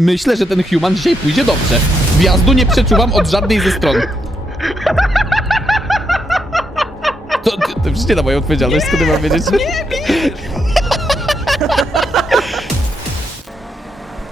Myślę, że ten human dzisiaj pójdzie dobrze. Wjazdu nie przeczuwam od żadnej ze stron. To, to, to już nie na moją odpowiedzialność, skąd mam wiedzieć? Nie,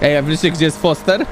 Ej, a wiecie, gdzie jest Foster?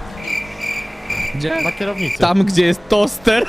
Gdzie? Na kierownicy. Tam, gdzie jest toster.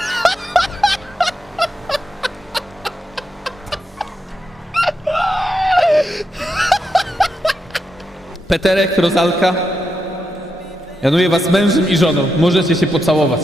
Peterek, Rozalka. Januję was mężem i żoną. Możecie się pocałować.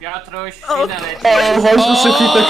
Piotruś, świna leci. Chodź tu szefitek.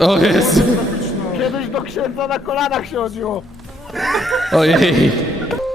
O Jezu. Kiedyś do księdza na kolanach się chodziło. Ojej.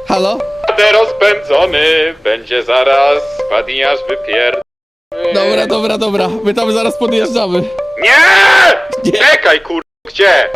Halo? Jadę rozpędzony, będzie zaraz padniarz wypierd... Dobra, dobra, dobra. My tam zaraz podjeżdżamy. Nie! Nie. Czekaj kur... Gdzie?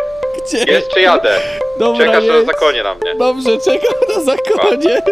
Jeszcze jadę. Dobra, Czekasz na zakonie na mnie. Dobrze, czekam na zakonie.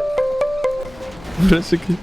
Dobra, czekaj.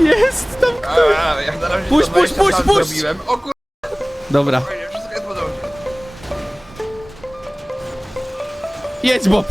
Jest tam ktoś. A, ja na razie Puść, to puść, 20 puść, puść! Zrobiłem. O kur... Dobra, wszystko jest jedź Bob.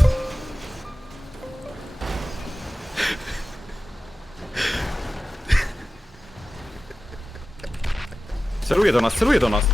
Celuje do nas, celuje do nas.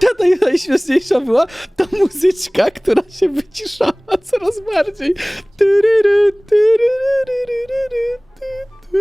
Ta naj, najśmieszniejsza była ta muzyczka, która się wyciszała coraz bardziej. Tyryry, tyryryryryry, ty, ty.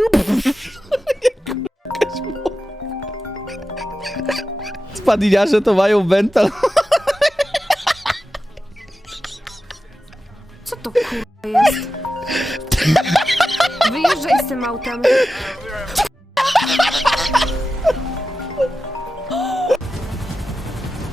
Jakaś mo- Spadiniarze to mają mental.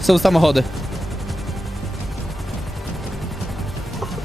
Są samochody.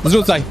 Zrzucaj.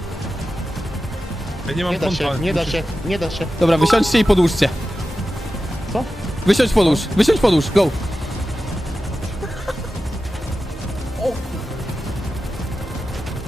nie mam Nie da się, nie da się, nie da się. Dobra, wysiądźcie i podłóżcie. Co? Wysiądź podłóż, wysiądź podłóż, go.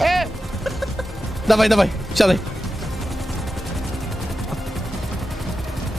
E! Dawaj, dawaj, siadaj.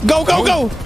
Go, go, go!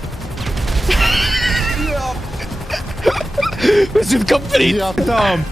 Mission complete! Ja tam.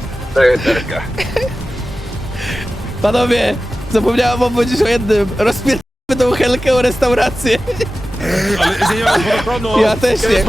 Panowie, zapomniałem wam powiedzieć o jednym. Rozpierdolmy tą helkę o restaurację. Ale nie mam wodochronu! Ja też nie.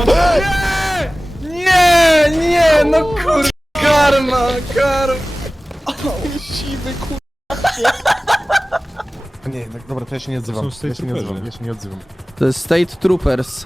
Nie, nie, no kur... Karma, karma. Nie, tak, dobra, to ja się nie odzywam. To są Ja się nie odzywam, ja się nie odzywam. To jest State Troopers.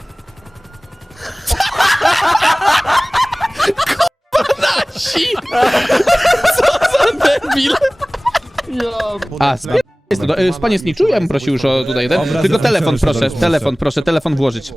Nasi! Co za debil! A, sp- jest, no, y, panie Sniczu, ja bym prosił już o tutaj ten. Tylko telefon proszę, telefon proszę, telefon włożyć.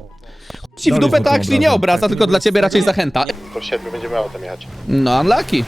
Ci w dupę to actually nie obraza, tylko dla ciebie raczej zachęta. Po siedmiu będziemy autem jechać. No, unlucky.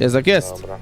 Jest jak jest. Dobra.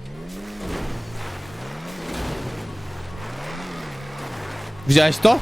Widziałeś to?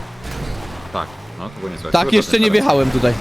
Tak, no, kogo nie słychać. Tak, jeszcze to nie wjechałem tutaj.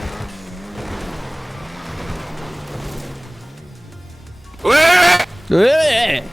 Eee!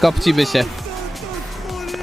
Kopcimy się.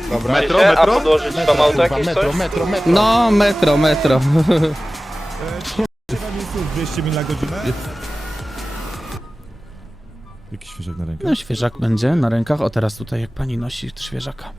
Dobra. Metro, A metro? podłożyć Metro, wam auto kurwa, jakieś metro, coś? metro, metro. No, metro, metro. 200 mil na godzinę? Jakiś świeżak na rękę. No, świeżak będzie na rękach. O, teraz tutaj jak pani nosi świeżaka.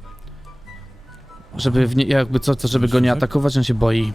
Żeby w nie, jakby co, co, żeby go nie Świeżak? atakować, on się boi.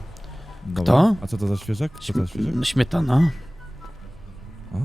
Dobra. Kto? A co to za świeżak? Co to za świeżak? Śmietana. A.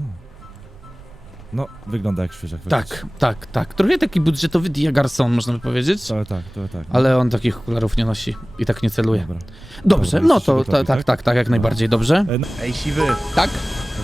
No, wygląda jak świeżak. Tak, tak, tak. Trochę taki budżetowy Dia Garçon, można by powiedzieć. Ale tak, to tak. no. Ale on takich okularów nie nosi i tak nie celuje. Dobra. Dobrze, Dobra, no to gotowi, ta, tak, tak? tak, tak, jak najbardziej dobrze. E, no, Ej, siwy, Tak?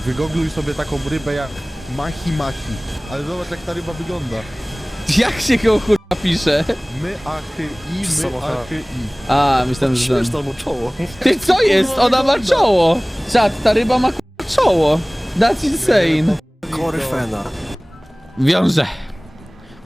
wygogluj sobie taką rybę jak machi machi. Ale zobacz jak ta ryba wygląda. Jak się go kurwa pisze? My achy i, my achy i. A, myślałem, że... ten- mu czoło. Ty co jest? Ona ma czoło! Czad, ta ryba ma kurwa czoło. That's insane. Wiąże.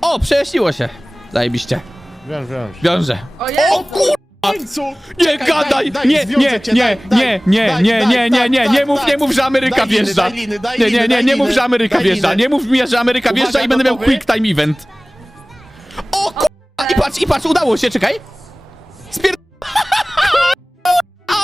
O, przejaśniło się. Zajebiście. Wiem, wiem. Wiąże. O Jezu, Nie Czekaj, gadaj! daj, daj, Nie, zwiążę nie, cię, nie, daj, nie, nie, daj, nie, daj, nie, nie, nie, nie mów, nie mów, że Ameryka Daj liny, wjeżdża. daj liny, daj Nie, nie, liny, nie, daj nie mów, liny, że Ameryka daj wjeżdża. liny. Nie mów mi, że Ameryka wjeżdża i będę miał gotowy? quick time event. O kurwa! I patrz, i patrz, udało się, czekaj. Spier...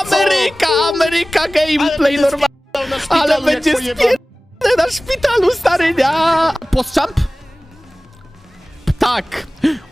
Ameryka, Ameryka gameplay normalnie. Ale będzie pojebał. Na szpitalu, stary, ja! Postchamp? Tak.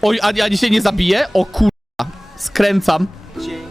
Oj, a ja się nie zabiję? O kurwa. Skręcam.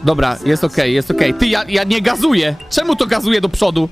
Dobra, jest okej, jest okej. Ty, ja, ja nie gazuję. Czemu to gazuję do przodu?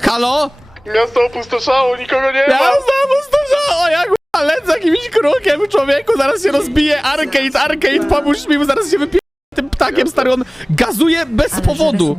Halo? Miasto opustoszało, nikogo nie Ja znowu zdążyłem! O, ja kurwa, lecę jakimś krukiem, człowieku, zaraz się rozbije. Arcade, arcade, pomóż mi, bo zaraz się wypie... ptakiem, stary, on gazuje bez powodu.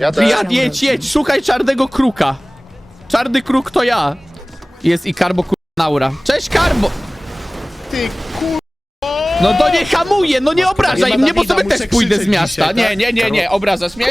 Ja jedź, jedź, szukaj czarnego kruka. Czarny kruk to ja. Jest i Karbo kur... Naura. Cześć Karbo! Ty kur... No to nie hamuje, no nie obrażaj Nie mnie, bo Dawida, sobie muszę też pójdę z krzyczeć miasta. dzisiaj, Nie, tak? nie, nie, nie, obrażasz mnie?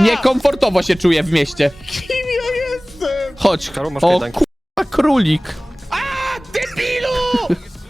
Niekomfortowo się czuję w mieście. Kim ja jestem? Chodź. Karol, masz O kajdanki? kurwa, królik.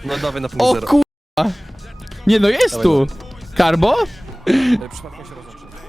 No dawaj na punkt O zero. kurwa. Nie no, jest tu. Karbo? E.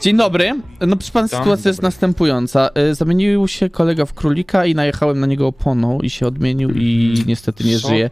Dzień dobry. No proszę pana, sytuacja jest następująca. Y, Zamienił się kolega w królika i najechałem na niego oponą i się odmienił i niestety nie żyje.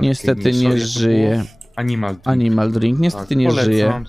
Niestety nie żyje. Animal. Animal drink, niestety nie żyje.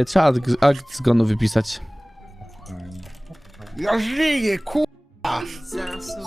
Y, Trzeba akt, akt zgonu wypisać. Ja żyję, kur...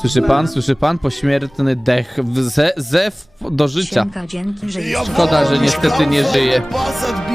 Słyszy pan, słyszy pan? Pośmiertny dech. W- Ze, zew do życia. Siemka, dzięki, że Ja Szkoda, że niestety nie żyje. Passat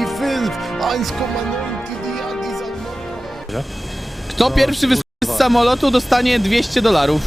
Kto pierwszy wyskoczy z samolotu dostanie 200 dolarów.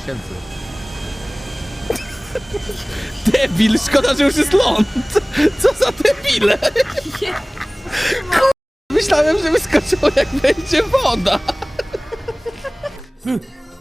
Tysięcy. Debil, szkoda, że już jest ląd. Co za debile. Kur... Myślałem, że wyskoczyło jak będzie woda.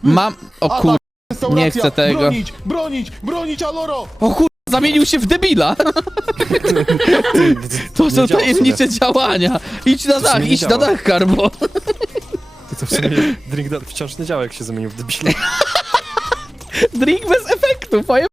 Mam... O kur... Restauracja. Nie chcę tego. Bronić, bronić, bronić, Aloro! O kur... Zamienił się w debila. To są Nie działa w tajemnicze działania. Idź na dach, nie idź na dach, Karbo. Ty to w sumie drink da- wciąż nie działa, jak się zamienił w debila. Drink bez efektu, poje...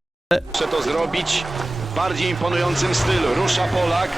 Muszę to zrobić w bardziej imponującym stylu. Rusza Polak.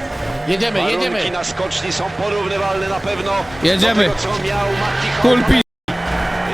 Jedziemy, Warunki jedziemy. na skoczni są porównywalne na pewno Jedziemy. do tego, co miał Matti Kulpi.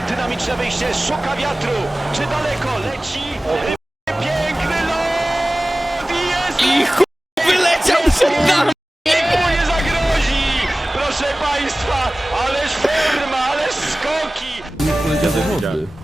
Dynamiczne wyjście, szuka wiatru. Czy daleko leci?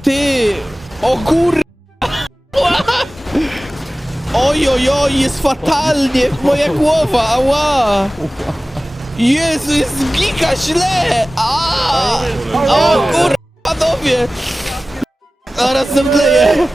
Ty! O kur... Oj, oj, oj, jest fatalnie! Moja głowa, ała! Jezu, jest giga źle! A! O kur... panowie! Zaraz zemdleję!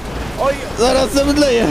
Zaraz zemdleję!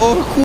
O kur...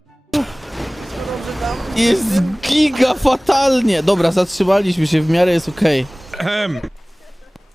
Jest giga fatalnie! Dobra, zatrzymaliśmy się, w miarę jest okej. Ehem.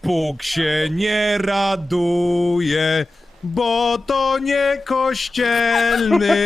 Bóg się nie raduje, bo to nie kościelny.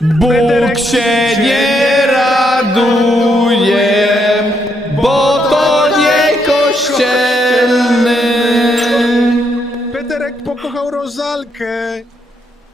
Bóg się nie raduje, bo to nie kościelny. Pederek pokochał Rozalkę.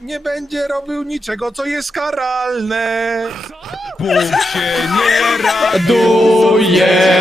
Nie będzie robił niczego, co jest karalne. Bóg się nie raduje.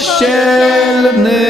Kościelny.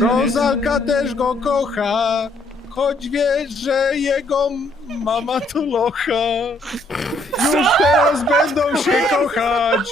Rozalka też go kocha, choć wie, że jego mama to locha. Już teraz będą się kochać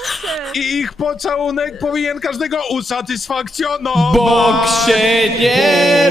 i ich pocałunek powinien każdego usatysfakcjonować. Bóg się nie Bóg się nie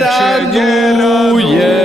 raduje,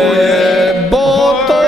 bo to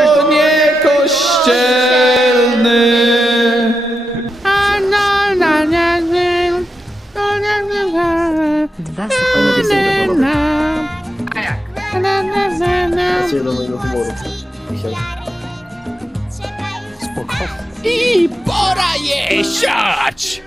Dwa sekundy. A jak? I pora je siać!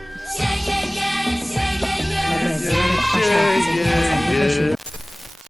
Dobra, biorę kwaśne,